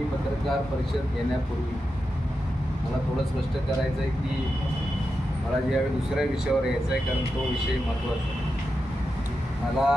मी पत्रकार परिषद घेण्यापूर्वी मला थोडं स्पष्ट करायचं आहे की मला जे यावेळी दुसऱ्या विषयावर यायचं आहे कारण तो विषय महत्त्वाचा मला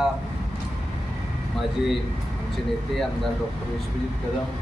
माझे आमचे नेते आमदार डॉक्टर विश्वजित कदम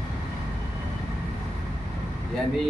यांनी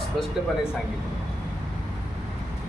स्पष्टपणे सांगितलं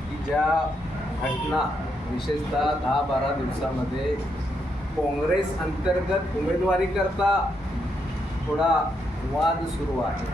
की ज्या घटना विशेषतः दहा बारा दिवसामध्ये काँग्रेस अंतर्गत उमेदवारी करता थोडा वाद सुरू आहे.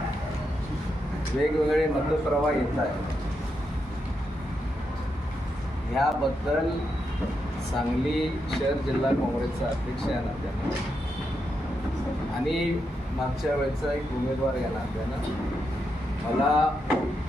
वेगवेगळे मतप्रवाह येत आहेत. ह्याबद्दल सांगली शहर जिल्हा काँग्रेसचा अध्यक्ष या नात्यानं आणि मागच्या वेळचा एक उमेदवार या नात्यानं. मला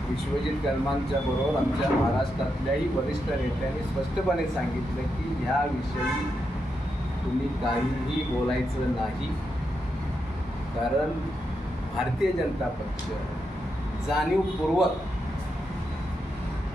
विश्वजित कलमांच्या बरोबर आमच्या महाराष्ट्रातल्याही वरिष्ठ नेत्यांनी स्पष्टपणे सांगितलं की ह्याविषयी तुम्ही काहीही बोलायचं नाही. कारण भारतीय जनता पक्ष जाणीवपूर्वक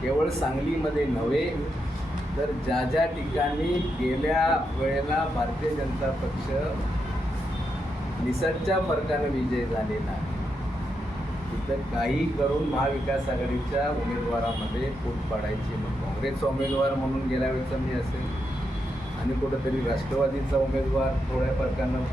केवळ सांगलीमध्ये नव्हे तर ज्या ज्या ठिकाणी गेल्या वेळेला भारतीय जनता पक्ष निसटच्या फरकानं विजय झालेला आहे तिथं काही करून महाविकास आघाडीच्या उमेदवारामध्ये फूट पाडायची मग काँग्रेसचा उमेदवार म्हणून गेल्या वेळेचा मी असेल आणि कुठंतरी राष्ट्रवादीचा उमेदवार थोड्या फरकानं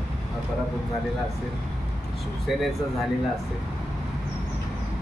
पराभूत झालेला असेल. शिवसेनेचा झालेला असेल.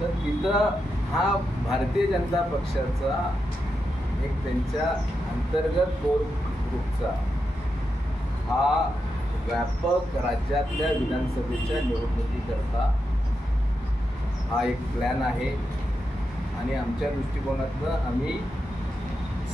तर तिथं हा भारतीय जनता पक्षाचा एक त्यांच्या अंतर्गत कोर ग्रुपचा हा व्यापक राज्यातल्या विधानसभेच्या निवडणुकीकरता हा एक प्लॅन आहे. आणि आमच्या दृष्टिकोनातनं आम्ही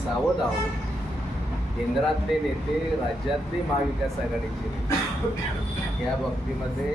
सावध आहोत. केंद्रातले नेते राज्यातले महाविकास आघाडीचे नेते या बाबतीमध्ये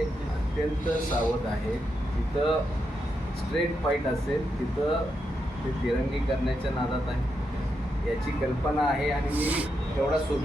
अत्यंत सावध आहे. तिथं स्ट्रेट फाईट असेल तिथं ते तिरंगी करण्याच्या नादात आहे. याची कल्पना आहे आणि मी तेवढा सुट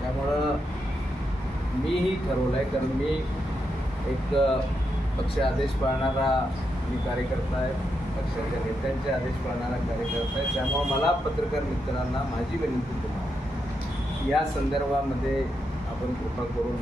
त्यामुळं मीही ठरवलं आहे कारण मी एक पक्ष आदेश पाळणारा मी कार्यकर्ता आहे. पक्षाच्या नेत्यांचे आदेश पाळणारा कार्यकर्ता आहे. त्यामुळं मला पत्रकार मित्रांना माझी विनंती तुम्हाला या संदर्भामध्ये आपण कृपा करून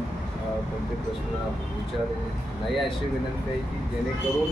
कोणते प्रश्न विचारू नाही अशी विनंती आहे की जेणेकरून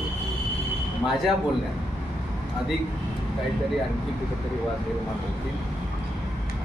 माझ्या बोलण्यात अधिक काहीतरी आणखी कुठेतरी वाद निर्माण होतील.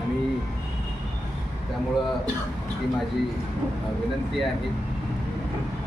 आणि त्यामुळं ही माझी विनंती आहे.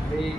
आणि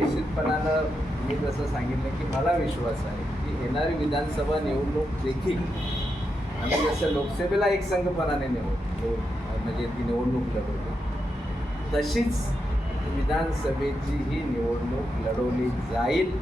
निश्चितपणानं मी जसं सांगितलं की मला विश्वास आहे की येणारी विधानसभा निवडणूक देखील आम्ही जसं लोकसभेला एक संघपणाने निवड- म्हणजे ती निवडणूक लढवतो तशीच विधानसभेची ही निवडणूक लढवली जाईल.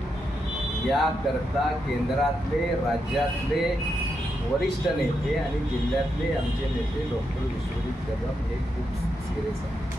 याकरता केंद्रातले राज्यातले वरिष्ठ नेते आणि जिल्ह्यातले आमचे नेते डॉक्टर विश्वजित कदम हे खूप सिरियस आहेत.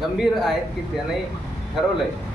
गंभीर आहेत की त्याने ठरवलं आहे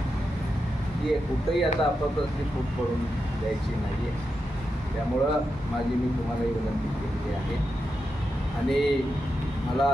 की कुठंही आता आपापसातली फूट पडून द्यायची नाही आहे त्यामुळं माझी मी तुम्हाला विनंती केलेली आहे. आणि मला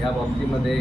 या बाबतीमध्ये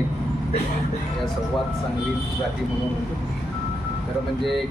या संवाद सांगली जाती म्हणून खरं म्हणजे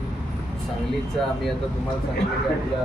सांगलीचा आम्ही आता तुम्हाला सांगितलं की आपल्या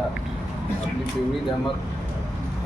आपली पिवळी धमक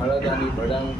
हळद आणि भडंग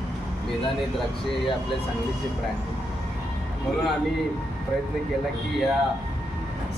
बेदाने द्राक्षे हे आपल्या सांगलीचे ब्रँड म्हणून आम्ही प्रयत्न केला की या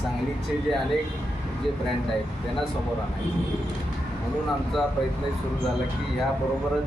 सांगलीचे जे अनेक जे ब्रँड आहेत त्यांना समोर आणायचे. म्हणून आमचा प्रयत्न सुरू झाला की ह्याबरोबरच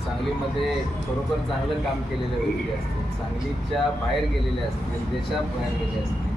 सांगलीमध्ये बरोबर चांगलं काम केलेल्या व्यक्ती असतील सांगलीच्या बाहेर गेलेल्या असतील देशात बाहेर गेले असतील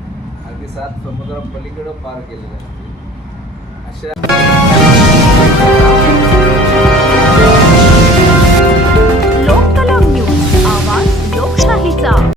अगदी सात समुद्र पलीकडं पार केलेले असतील अशा